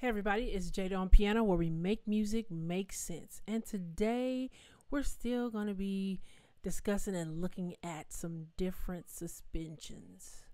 Hey everybody, it's Jada on Piano where we make music make sense. And today we're still going to be discussing and looking at some different suspensions.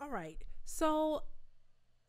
All right, so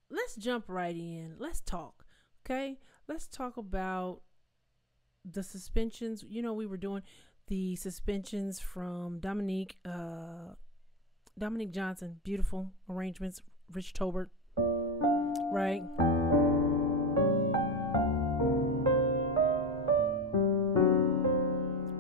let's jump right in. Let's talk, okay? Let's talk about the suspensions. You know, we were doing the suspensions from Dominique, uh, Dominique Johnson, beautiful arrangements, Rich Tolbert, right?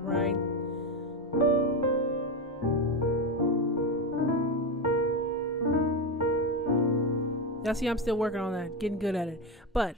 Right. Y'all see, I'm still working on that, getting good at it. But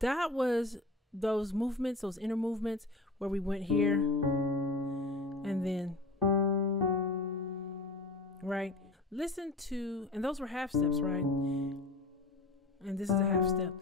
that was those movements, those inner movements where we went here and then right? Listen to, and those were half steps, right? And this is a half step.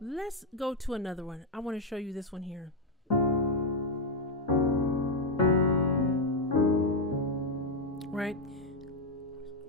Let's go to another one. I want to show you this one here. Right?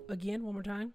Again, one more time.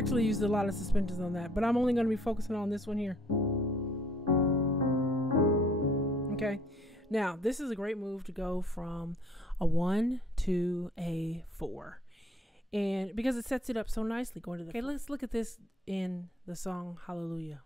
Actually used a lot of suspensions on that, but I'm only going to be focusing on this one here. Okay. Now, this is a great move to go from a 1 to a 4. And because it sets it up so nicely going to the Okay, let's look at this in the song Hallelujah.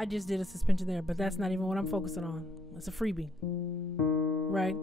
I just did a suspension there, but that's not even what I'm focusing on. It's a freebie. Right?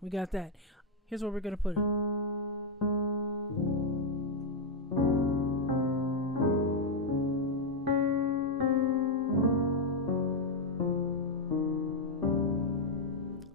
We got that. Here's where we're going to put it.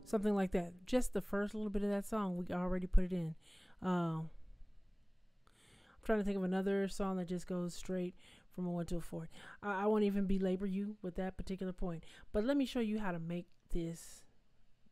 Something like that. Just the first little bit of that song, we already put it in. Uh, I'm trying to think of another song that just goes straight from a one to a four. I, I won't even belabor you with that particular point, but let me show you how to make this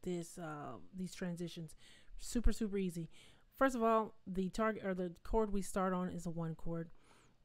this uh, these transitions super super easy. First of all, the target or the chord we start on is a one chord,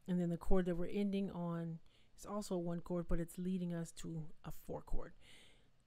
and then the chord that we're ending on is also a one chord, but it's leading us to a four chord.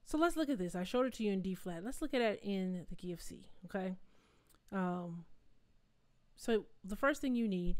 So let's look at this. I showed it to you in D flat. Let's look at it in the key of C. Okay. Um, so the first thing you need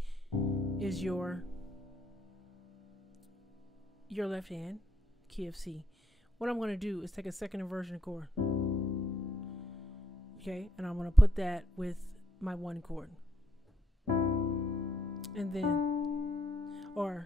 is your your left hand, key of C. What I'm going to do is take a second inversion chord. Okay, and I'm going to put that with my one chord. And then, or,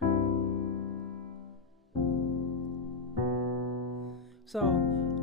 so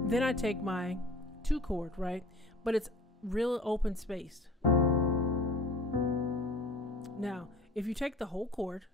then I take my two chord, right? But it's real open space. Now, if you take the whole chord,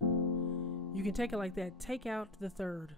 you can take it like that. Take out the third.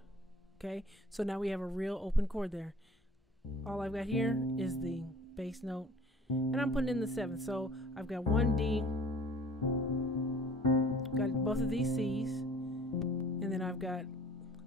Okay, so now we have a real open chord there. All I've got here is the bass note, and I'm putting in the seventh. So I've got one D, got both of these C's, and then I've got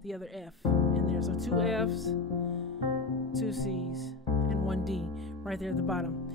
the other F in there. So two F's, two C's, and one D right there at the bottom.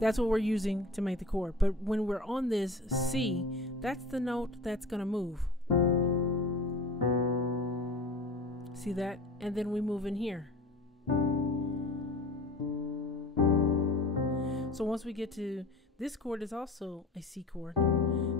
That's what we're using to make the chord. But when we're on this C, that's the note that's going to move. See that? And then we move in here. So once we get to this chord is also a C chord.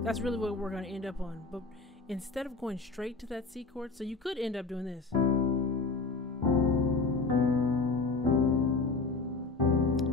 That's really what we're going to end up on. But instead of going straight to that C chord, so you could end up doing this.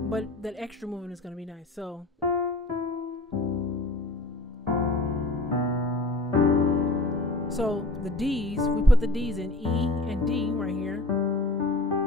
But that extra movement is going to be nice. So So the D's, we put the D's in E and D right here.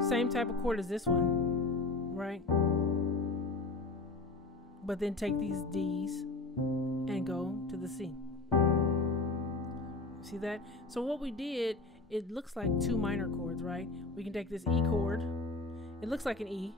Same type of chord as this one, right? But then take these D's and go to the C. See that? So what we did, it looks like two minor chords, right? We can take this E chord. It looks like an E.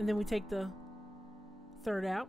And then we take the third out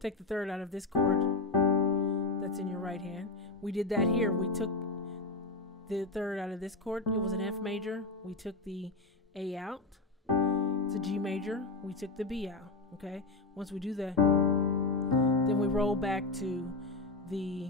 take the third out of this chord that's in your right hand. We did that here. We took the third out of this chord. It was an F major. We took the A out. It's a G major. We took the B out. Okay. Once we do that, then we roll back to the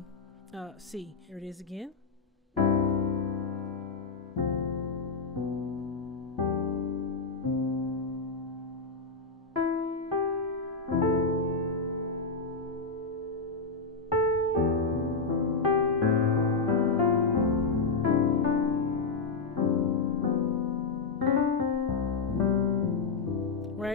uh, C. Here it is again.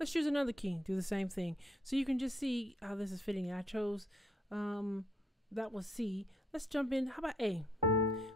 Let's choose another key, do the same thing. So you can just see how this is fitting. I chose, um, that was C. Let's jump in. How about A?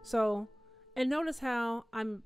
So, and notice how I'm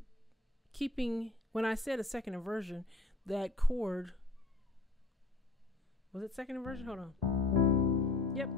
keeping, when I said a second inversion, that chord, was it second inversion? Hold on. Yep,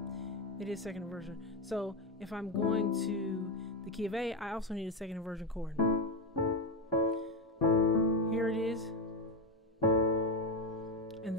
it is second inversion. So if I'm going to the key of A, I also need a second inversion chord.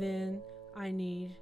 Then I need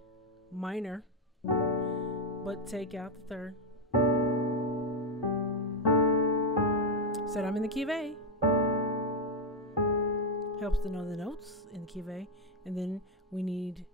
minor, but take out the third. Said I'm in the key of A. Helps to know the notes in the key of A. And then we need,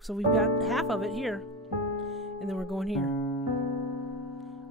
so we've got half of it here. And then we're going here.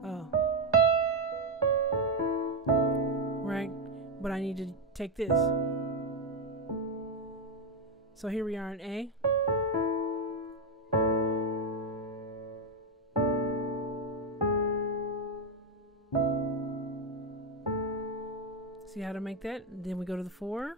Oh. Right? But I need to take this. So here we are in A. To that? Then we go to the four.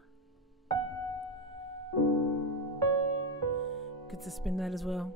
Could suspend that as well.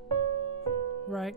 Right.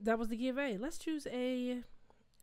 That was the key of A. Let's choose a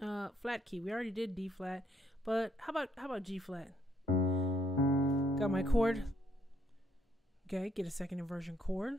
uh, flat key. We already did D flat, but how about how about G flat? Got my chord. Okay, get a second inversion chord.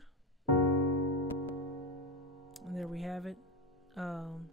And there we have it. Um,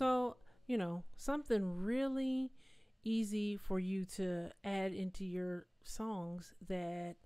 So, you know, something really easy for you to add into your songs that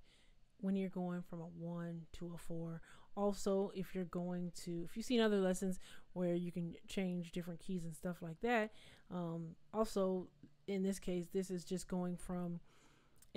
when you're going from a one to a four. Also, if you're going to, if you've seen other lessons where you can change different keys and stuff like that. Um, also, in this case, this is just going from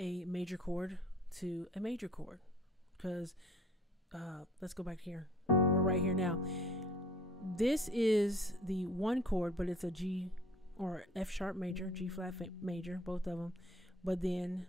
a major chord to a major chord. Because, uh, let's go back here. We're right here now this is the one chord, but it's a G or F sharp major, G flat major, both of them. But then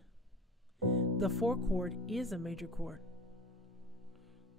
the four chord is a major chord.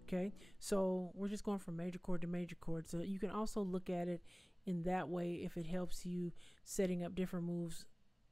Okay, so we're just going from major chord to major chord. So you can also look at it in that way if it helps you setting up different moves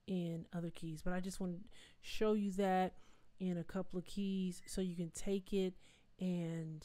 in other keys. But I just want to show you that in a couple of keys so you can take it and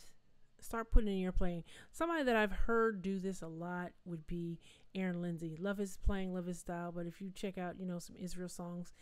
start putting in your playing. Somebody that I've heard do this a lot would be Aaron Lindsey. Love his playing, love his style. But if you check out, you know, some Israel songs,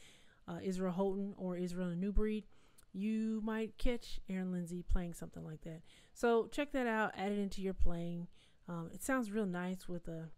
uh, Israel Houghton or Israel the New Breed, you might catch Aaron Lindsey playing something like that. So check that out. Add it into your playing. Um, it sounds real nice with a.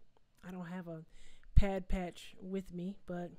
I don't have a pad patch with me, but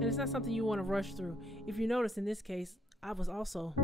and it's not something you want to rush through. If you notice in this case, I was also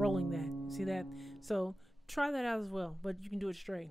rolling that. See that? So try that out as well, but you can do it straight.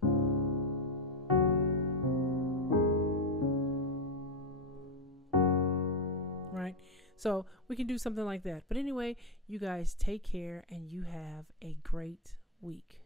Right? So we can do something like that. But anyway, you guys take care and you have a great week.